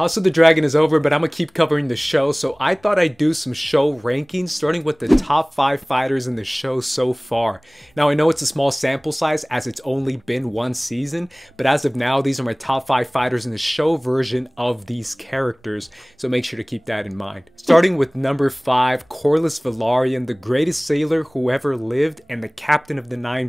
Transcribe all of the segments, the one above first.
House of the Dragon is over, but I'm gonna keep covering the show, so I thought I'd do some show rankings, starting with the top 5 fighters in the show so far. Now, I know it's a small sample size as it's only been one season, but as of now, these are my top 5 fighters in the show version of these characters, so make sure to keep that in mind. Starting with number 5, Corlys Velaryon, the greatest sailor who ever lived and the captain of the Nine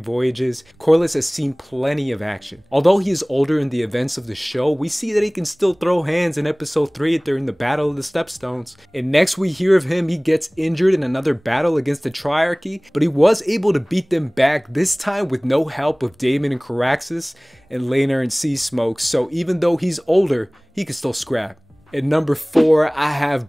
Voyages. Corlys has seen plenty of action. Although he is older in the events of the show, we see that he can still throw hands in episode 3 during the Battle of the Stepstones. And next we hear of him, he gets injured in another battle against the Triarchy, but he was able to beat them back, this time with no help of Daemon and Caraxes, and Laenor and Sea Smoke, so even though he's older, he can still scrap. At number four, I have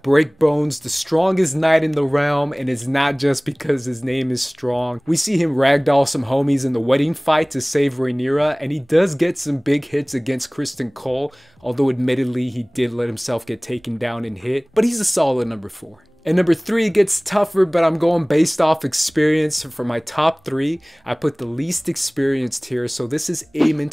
Breakbones, the strongest knight in the realm, and it's not just because his name is strong. We see him ragdoll some homies in the wedding fight to save Rhaenyra, and he does get some big hits against Criston Cole, although admittedly he did let himself get taken down and hit, but he's a solid number four. And number three gets tougher, but I'm going based off experience. For my top three, I put the least experienced here. So this is Aemond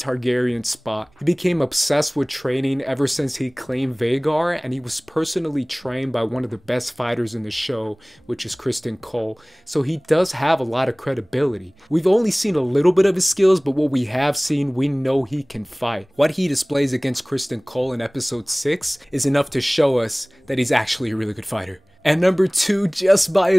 Targaryen's spot. He became obsessed with training ever since he claimed Vhagar, and he was personally trained by one of the best fighters in the show, which is Criston Cole. So he does have a lot of credibility. We've only seen a little bit of his skills, but what we have seen, we know he can fight. What he displays against Criston Cole in episode 6 is enough to show us that he's actually a really good fighter. And number two, just by a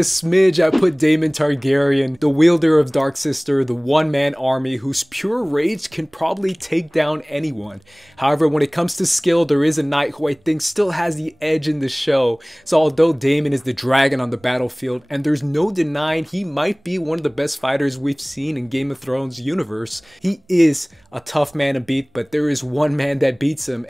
smidge, I put Daemon Targaryen, the wielder of Dark Sister, the one-man army whose pure rage can probably take down anyone. However, when it comes to skill, there is a knight who I think still has the edge in the show. So although Daemon is the dragon on the battlefield, and there's no denying he might be one of the best fighters we've seen in Game of Thrones universe, he is a tough man to beat, but there is one man that beats him,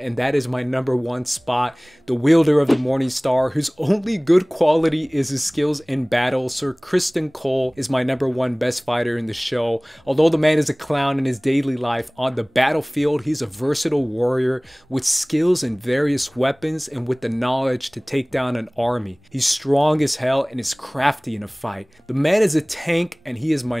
and that is my number one spot, the wielder of the Morning Star, whose only good quality is his skills in battle. Sir Criston Cole is my number one best fighter in the show. Although the man is a clown in his daily life, on the battlefield, he's a versatile warrior with skills in various weapons and with the knowledge to take down an army. He's strong as hell and is crafty in a fight. The man is a tank and he is my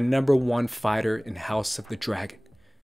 number one fighter in House of the Dragon.